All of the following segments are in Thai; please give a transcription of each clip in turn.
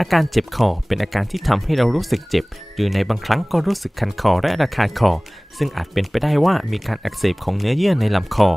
อาการเจ็บคอเป็นอาการที่ทำให้เรารู้สึกเจ็บ หรือในบางครั้งก็รู้สึกคันคอและระคายคอ ซึ่งอาจเป็นไปได้ว่ามีการอักเสบของเนื้อเยื่อในลำคอ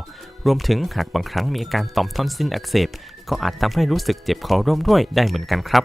รวมถึงหากบางครั้งมีอาการต่อมทอนซิลอักเสบ ก็อาจทำให้รู้สึกเจ็บคอร่วมด้วยได้เหมือนกันครับ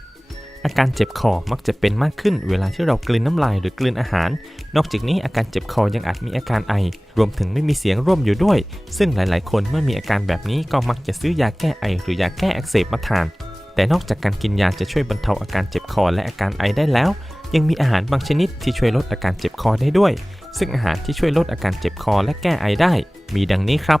อาการเจ็บคอมักจะเป็นมากขึ้นเวลาที่เรากลืนน้ำลายหรือกลืนอาหาร นอกจากนี้อาการเจ็บคอยังอาจมีอาการไอ รวมถึงไม่มีเสียงร่วมอยู่ด้วย ซึ่งหลาย ๆ คนเมื่อมีอาการแบบนี้ก็มักจะซื้อยาแก้ไอ หรือยาแก้อักเสบมาทาน แต่นอกจากการกินยาจะช่วยบรรเทาอาการเจ็บคอและอาการไอได้แล้ว ยังมีอาหารบางชนิดที่ช่วยลดอาการเจ็บคอได้ด้วย ซึ่งอาหารที่ช่วยลดอาการเจ็บคอและแก้ไอได้ มีดังนี้ครับ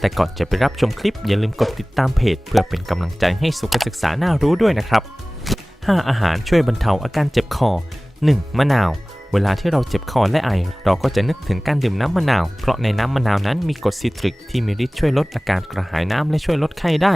แต่ก่อนจะไปรับชมคลิป อย่าลืมกดติดตามเพจ เพื่อเป็นกำลังใจให้สุขศึกษาน่ารู้ด้วยนะครับ 5 อาหารช่วยบรรเทาอาการเจ็บคอ 1. มะนาว เวลาที่เราเจ็บคอและไอ เราก็จะนึกถึงการดื่มน้ำมะนาว เพราะในน้ำมะนาวนั้นมีกรดซิตริกที่มีฤทธิ์ช่วยลดอาการกระหายน้ำและช่วยลดไข้ได้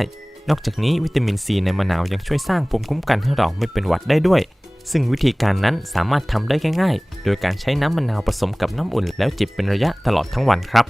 นอกจากนี้วิตามินซีในมะนาวยังช่วยสร้างภูมิคุ้มกันให้เราไม่เป็นหวัดได้ด้วย ซึ่งวิธีการนั้นสามารถทำได้ง่ายๆ โดยการใช้น้ำมะนาวผสมกับน้ำอุ่น แล้วจิบเป็นระยะตลอดทั้งวันครับ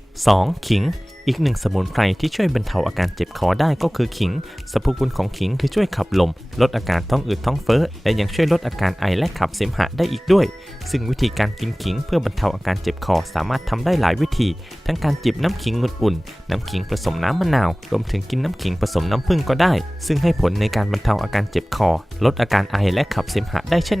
2. ขิง อีกหนึ่งสมุนไพรที่ช่วยบรรเทาอาการเจ็บคอได้ก็คือขิงสรรพคุณของขิงคือช่วยขับลม ลดอาการท้องอืดท้องเฟ้อ และยังช่วยลดอาการไอและขับเสมหะได้อีกด้วย ซึ่งวิธีการกินขิงเพื่อบรรเทาอาการเจ็บคอสามารถทำได้หลายวิธี ทั้งการจิบน้ำขิงอุ่นๆน้ำขิงผสมน้ำมะนาว รวมถึงกินน้ำขิงผสมน้ำผึ้งก็ได้ ซึ่งให้ผลในการบรรเทาอาการเจ็บคอ ลดอาการไอและขับเสมหะได้เช่น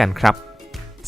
กันครับ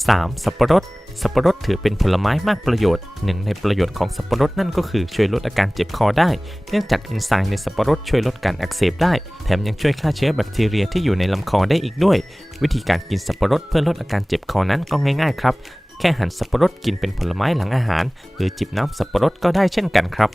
3. สับปะรด สับปะรดถือเป็นผลไม้มากประโยชน์หนึ่งในประโยชน์ของสับปะรดนั่นก็คือช่วยลดอาการเจ็บคอได้ เนื่องจากเอนไซม์ในสับปะรดช่วยลดการอักเสบได้ แถมยังช่วยฆ่าเชื้อแบคทีเรียที่อยู่ในลำคอได้อีกด้วย วิธีการกินสับปะรดเพื่อลดอาการเจ็บคอนั้นก็ง่ายๆครับ แค่หั่นสับปะรดกินเป็นผลไม้หลังอาหาร หรือจิบน้ำสับปะรดก็ได้เช่นกันครับ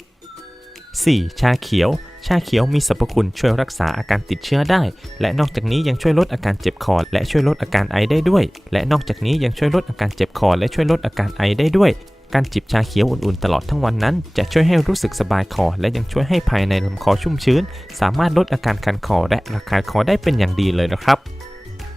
4. ชาเขียว ชาเขียวมีสรรพคุณช่วยรักษาอาการติดเชื้อได้ และนอกจากนี้ยังช่วยลดอาการเจ็บคอและช่วยลดอาการไอได้ด้วย และนอกจากนี้ยังช่วยลดอาการเจ็บคอและช่วยลดอาการไอได้ด้วยการจิบชาเขียวอุ่นๆตลอดทั้งวันนั้น จะช่วยให้รู้สึกสบายคอ และยังช่วยให้ภายในลำคอชุ่มชื้น สามารถลดอาการคันคอและระคายคอได้เป็นอย่างดีเลยนะครับ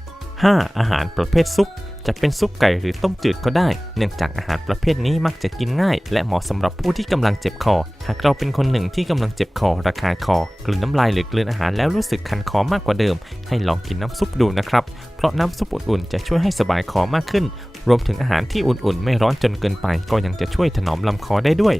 5. อาหารประเภทซุป จะเป็นซุปไก่หรือต้มจืดก็ได้ เนื่องจากอาหารประเภทนี้มักจะกินง่าย และเหมาะสำหรับผู้ที่กำลังเจ็บคอ หากเราเป็นคนหนึ่งที่กำลังเจ็บคอระคายคอกลืนน้ำลายหรือกลืนอาหารแล้วรู้สึกคันคอมากกว่าเดิม ให้ลองกินน้ำซุปดูนะครับ เพราะน้ำซุปอุ่นๆจะช่วยให้สบายคอมากขึ้น รวมถึงอาหารที่อุ่นๆ ไม่ร้อนจนเกินไป ก็ยังจะช่วยถนอมลำคอได้ด้วย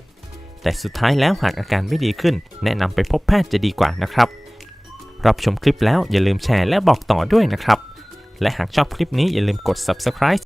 แต่สุดท้ายแล้วหากอาการไม่ดีขึ้น แนะนำไปพบแพทย์จะดีกว่านะครับ รับชมคลิปแล้วอย่าลืมแชร์และบอกต่อด้วยนะครับ และหากชอบคลิปนี้อย่าลืมกด subscribe